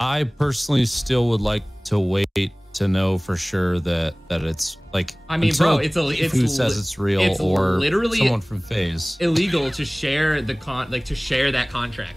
I personally still would like to wait to know for sure that that it's like. I mean, bro, it's a it's who says it's real it's or literally someone from FaZe. illegal to share the con like to share that contract.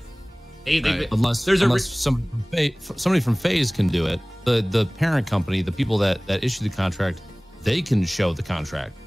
They, they, Right. Unless There's a unless re- some from somebody from FaZe can do it. The the parent company, the people that that issue the contract, they can show the contract,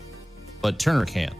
but Turner can't.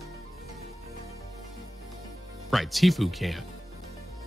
Right, Tfue can't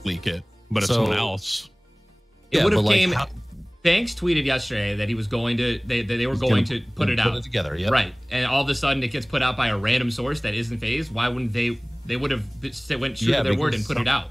leak it, but if So- someone else, it Yeah, would have but, like, came. how- Banks tweeted yesterday that he was going to they they, were going gonna put it out Put it together. Yeah. right, and all of a sudden it gets put out by a random source that isn't phased Why wouldn't they? They would have went true Yeah, to their word and put it out.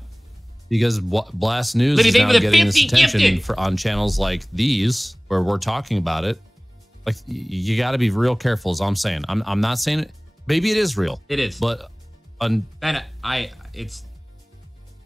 because Blast News Liddy, is now getting this attention for on channels like these where we're talking about it. Like you got to be real careful. as I'm saying. I'm I'm not saying it. Maybe it is real, It is, but on and I it's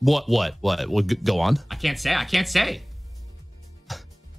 what what what? Well, go on. I can't say I can't say.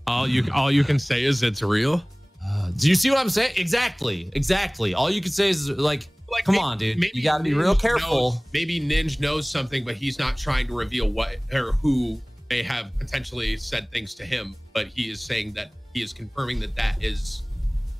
All you all you can say is it's real. Uh, do you see what I'm saying? Exactly, exactly. All you can say is like, Like, come may- on, dude. maybe You got to be real careful. knows- maybe Ninja knows something, but he's not trying to reveal what or who may have potentially said things to him. But he is saying that he is confirming that that is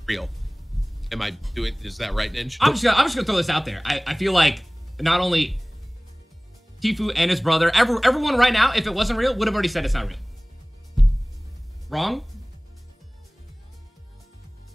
real. Am I doing? Is that right, Ninja? I'm just gonna, I'm just gonna throw this out there. I, I feel like not only Tfue and his brother, every, everyone right now, if it wasn't real, would have already said it's not real. Wrong?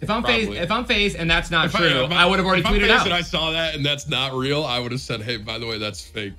If I'm FaZe, if I'm FaZe and that's not If true, if I, would have already if I'm tweeted out. And I saw that, and that's not real. I would have said, "Hey, by the way, that's fake."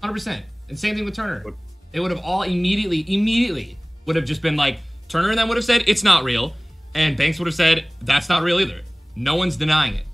Hundred percent. And same thing with Turner. They would have all immediately, immediately would have just been like Turner and then would have said it's not real, and Banks would have said that's not real either. No one's denying it.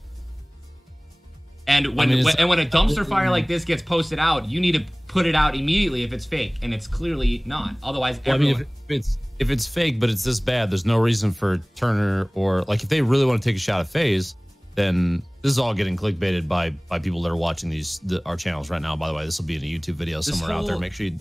And when, mean, when and when a dumpster fire like this gets posted out, you need to put it out immediately if it's fake, and it's clearly not. Otherwise, Well, I mean, everyone. if it's if it's fake, but it's this bad, there's no reason for Turner or like if they really want to take a shot at FaZe, then this is all getting clickbaited by by people that are watching these the, our channels right now. By the way, this will be in a YouTube video somewhere out there. Make sure you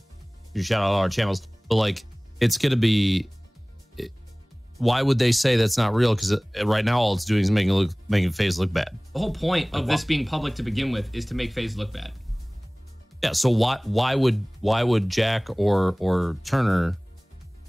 you shout out all our channels. But like, it's gonna be. it- Why would they say that's not real? Because uh, right now all it's doing is making look making FaZe look bad. the whole point of Like, this being public to begin with is to make FaZe look bad. Yeah. So why why would why would Jack or or Turner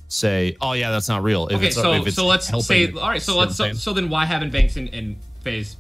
say, oh yeah, that's not real? If Okay, so so let's helping- say all right. So let's so, what I'm saying? so then why haven't Banks and, and FaZe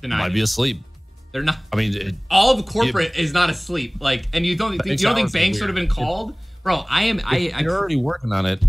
denied? might it? be asleep. They're not. I mean, it, all of corporate is not asleep. Like, and you don't think you don't think Banks would have been called, bro? I am. I. I you're already working on it.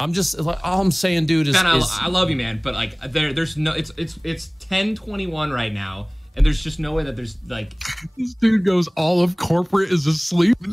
I'm just like all I'm saying, dude, is, I, is I love you, man. But like, there, there's no. It's it's it's 10:21 right now, and there's just no way that there's like. This dude goes, "All of corporate is asleep."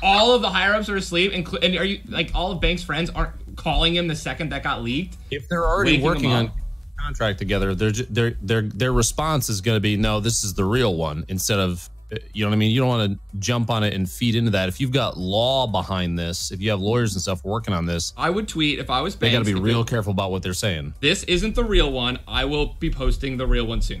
All of the higher ups are asleep, and, and are you like all of Banks' friends aren't calling him the second that got leaked? if they're already working on contract together, their their their their response is going to be no, this is the real one instead of eh, you know what I mean. You don't want to jump on it and feed into that. If you've got law behind this, if you have lawyers and stuff working on this, I would tweet if I was they Banks. got to be real careful about what they're saying. This isn't the real one. I will be posting the real one soon,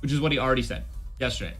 which is what he already said yesterday.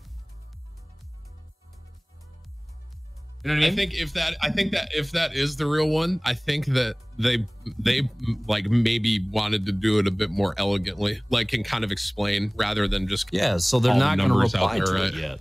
You know what I I think if that, I think that if that is the real one, I think that they they like maybe wanted to do it a bit more elegantly, like can kind of explain rather than just Yeah, so they're all the not going to numbers out reply there, to right? it yet.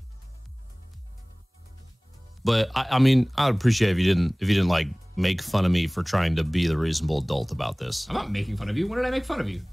But I, I mean, I would appreciate if you didn't if you didn't like make fun of me for trying to be the reasonable adult about this. I'm not making fun of you. When did I make fun of you?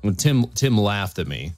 When Tim Tim laughed at me,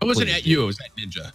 I wasn't Please at you. It was at Ninja.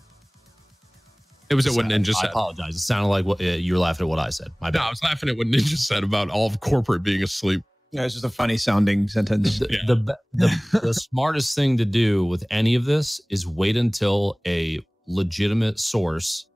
It was at what Ninja I said. I apologize. It sounded like what uh, you were laughing at what I said. My No. I was laughing at what Ninja said about all of corporate being asleep. Yeah, it's just a funny sounding sentence. the, Yeah. the, the, the smartest thing to do with any of this is wait until a legitimate source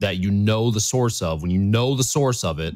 that you know the source of. When you know the source of it,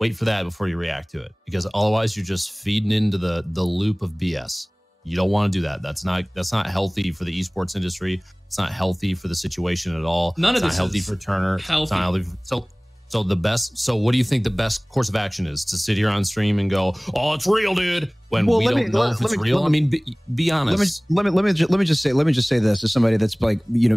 wait for that before you react to it, because otherwise you're just feeding into the the loop of BS. You don't want to do that. That's not that's not healthy for the esports industry. It's not healthy for the situation at all. None of it's this not healthy is for Turner. It's healthy. not healthy. For, so so the best. So what do you think the best course of action is? To sit here on stream and go, "Oh, it's real, dude," when Well, we let don't me- know let- if it's me- real. I mean, be, be let me honest. let me let me let me just say let me just say this as somebody that's like you know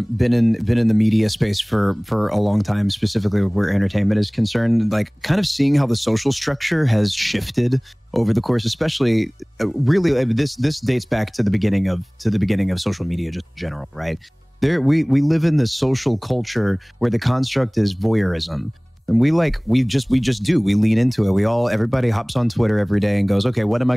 been in been in the media space for for a long time specifically where entertainment is concerned like kind of seeing how the social structure has shifted over the course especially uh, really this this dates back to the beginning of to the beginning of social media just in general right there we we live in the social culture where the construct is voyeurism and we like we just we just do. We lean into it. We all everybody hops on twitter every day and goes okay what am i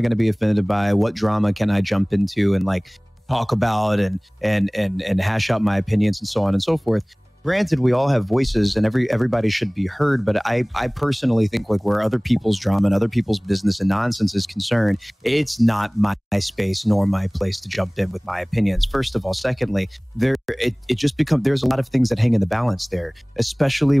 going to be offended by? What drama can i jump into and like talk about and and and and hash out my opinions and so on and so forth? Granted we all have voices and every everybody should be heard but i i personally think like where other people's drama and other people's business and nonsense is concerned it's not my space nor my place to jump in with my opinions first of all. Secondly there it, it just becomes there's a lot of things that hang in the balance there especially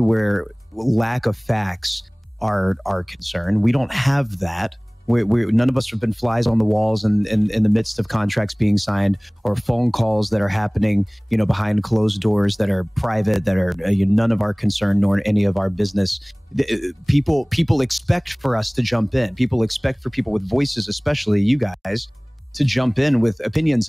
where lack of facts are are concerned we don't have that we, we, none of us have been flies on the walls in, in, in the midst of contracts being signed or phone calls that are happening, you know, behind closed doors that are private, that are uh, none of our concern nor any of our business. Uh, People people expect for us to jump in. People expect for people with voices, especially you guys, to jump in with opinions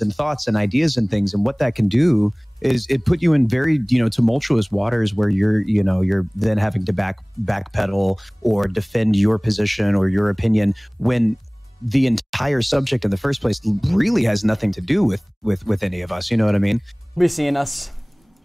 and thoughts and ideas and things. And what that can do is it put you in very you know tumultuous waters where you're you know you're then having to back backpedal or defend your position or your opinion when the entire subject in the first place really has nothing to do with with with any of us you know what i mean Be seeing us.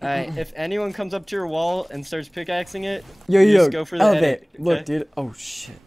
Alright, if anyone comes up to your wall and starts pickaxing it, Yo, yo, just go for the elevate. edit, Look, okay? dude. Oh, shit.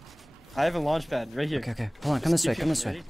I have a launch pad right here. Okay, okay. Hold on, come Just this way, come this way. ready.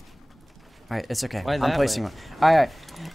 Alright, it's okay. Why I'm placing way? one. Alright.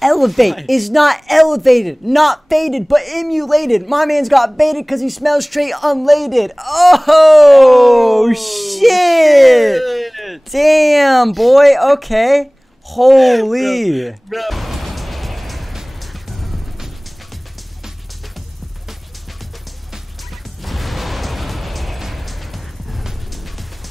Elevate is not elevated, not faded, but emulated. My man's got baited because he smells straight unladed. Oh, oh, shit. Shit. Damn, boy. Okay. Holy.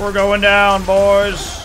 We're going down, boys.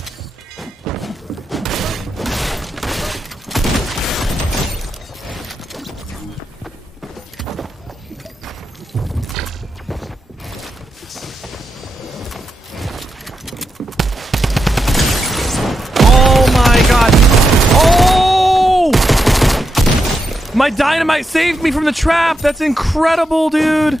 My dynamite saved me from the trap. That's incredible, dude.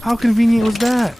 How convenient was that?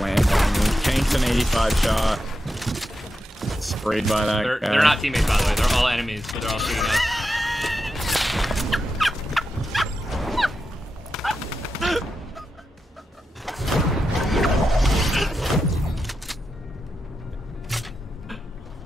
Land on. Tank's an 85 shot. Sprayed by that They're, guy. they're not teammates, by the way. They're all enemies, but they're all shooting us.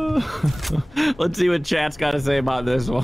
Let's see what chat's got to say about this one.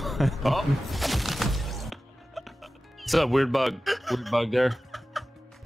What's up, weird bug? Weird bug there.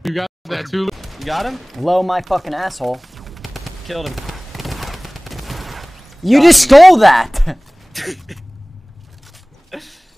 You got that too? You got him? Blow my fucking asshole. Killed him. You just stole that.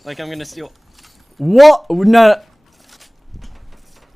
Like I'm gonna steal. What? No.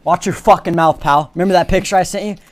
Watch your fucking mouth, pal. Remember that picture I sent you?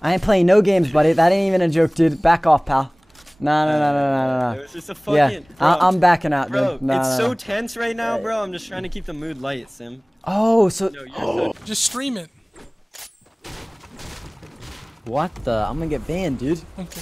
I ain't playing no games, buddy. That ain't even a joke, dude. Back off, pal. No, no, no, no, no, no, It no. was just a Yeah, fucking. I- bro, I'm backing out, Bro, dude. No, it's no, so no. tense right now, bro. I'm just trying to keep the mood light, Sim. Oh, so No, you're so Just stream it. what the? I'm gonna get banned, dude. Okay.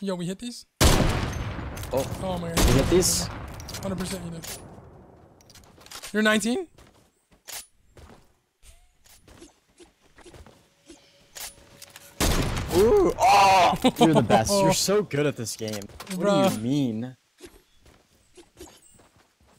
Yo, we hit these? Oh. Oh my You god. get these? 100% you did. You're 19? Ooh, oh! You're the best. You're so good at this game. What do you mean?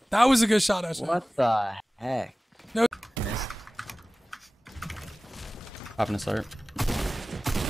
That was a good shot, actually. What the heck? Dropping a start.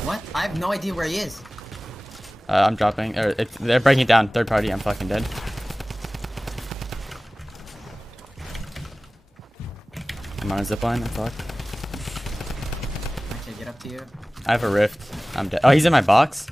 What? I have no idea where he is. Uh, I'm dropping. Or it, they're breaking it down. Third party. I'm fucking dead. I'm on a zipline. I'm fucked. I can't get up to you. I have a rift. I'm dead. Oh, he's in my box.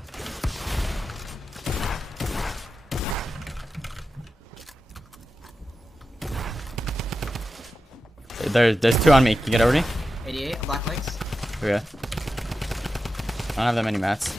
There, there's two on me. Can you get over me? 88, black legs. Okay. I don't have that many mats.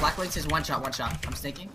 Black legs is one shot, one shot. I'm staking.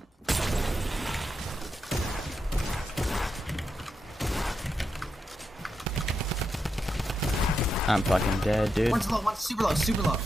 I'm fucking dead, dude. One's low, one's super low, super low.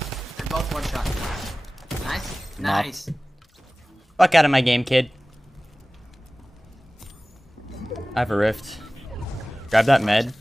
Both one shot. Nice. Mop. Nice. Fuck out of my game, kid. I have a rift. Grab that med.